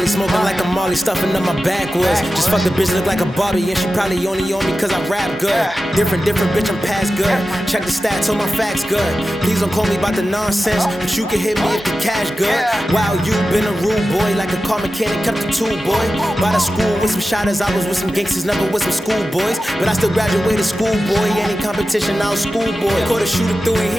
Molly, smoking like a Molly, stuffing up my backwoods. Just fuck the bitch, look like a Barbie, and she probably only on me cause I rap good. Different, different bitch, I'm past good. Check the stats, all my facts good. Please don't call me about the nonsense, but you can hit me if the cash good. Wow, you been a rude boy, like a car mechanic, kept the two boy. By the school with some shotters, I was with some gangsters, never with some schoolboys. But I still graduated schoolboy, any competition, I was schoolboy. Caught a shooter through and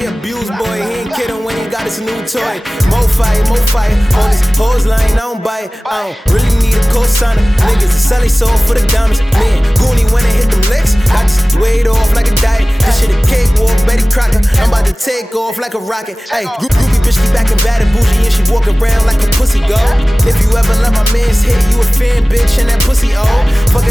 he abused boy, he ain't kidding when he got his new toy. Mo fire, mo fire, on this I don't buy it. I don't really need a cosigner. Niggas sell they soul for the diamonds. Man, Goonie when they hit them licks, I just weighed off like a diet. This shit a cakewalk, Betty Crocker. I'm about to take off like a rocket. Hey, groupie bitch be back in bad and bougie and she walk around like a pussy go. If you ever let my mans hit, you a fan bitch and that pussy old. A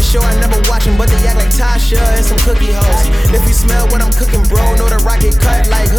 show, I never watch but they act like Tasha and some cookie hoes. If you smell what I'm cooking, bro, know the rocket cut like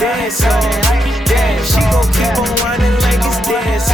dance. She gon' keep on whining like it's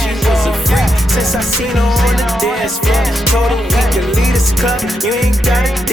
she was a freak, since I seen her on the dance floor. Told her we can lead this club, you ain't gotta.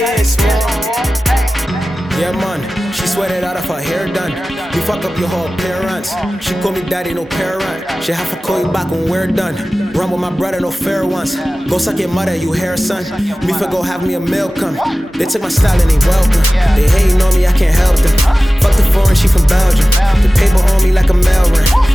Yeah, man, she sweated out of her hair done. You fuck up your whole appearance. She call me daddy, no parent. She have to call you back when we're done. Run with my brother, no fair ones. Go suck your mother, you hair son. Me for go have me a meal come. They took my style and they welcome. They hating on me, I can't help them. Fuck the foreign, she from Belgium. The paper on me like a mail.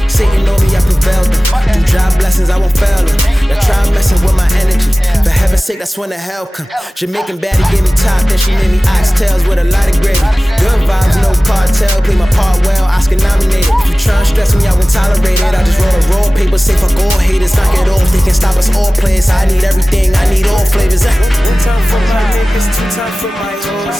Satan on me, I prevailed them. Do job blessings, I won't fail them. They try messing with my energy. For heaven's sake, that's when the hell come. Jamaican baddie gave me top, then she made me oxtails with a lot of. Good vibes, no cartel. Play my part well, Oscar nominated. If you tryna stress me, I won't tolerate it. I just roll a roll paper, all haters. Knock it off, they can stop us all players. I need everything, I need all flavors. Eh. One time for my niggas, two times for my hoes.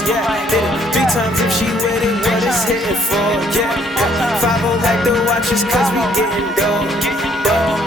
Yeah, hit it three times if she with it. What it's hitting for? Yeah, five oh like the watches, cause we getting dough.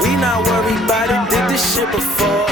We not worried about it, did this shit before.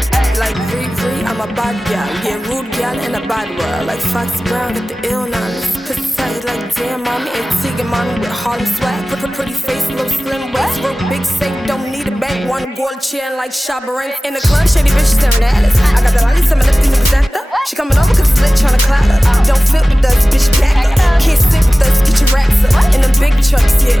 Gal. Yeah, rude gal in a bad world. Like Foxy Brown, get the illness. Precise like damn mommy. Antigua mommy with Harlem swag. Put a pretty face, little slim waist. Real big safe, don't need a bank. One gold chain like Shabba Ranks. In the club, shady bitch staring at us. I got the lolly, some of the things presenter. She coming over cause it's lit tryna cloud her. Don't fit with us, bitch, back up. Can't sit with us, get your racks up. In them big trucks, yeah.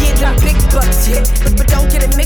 Yeah, them big bucks, yeah. But, but don't get it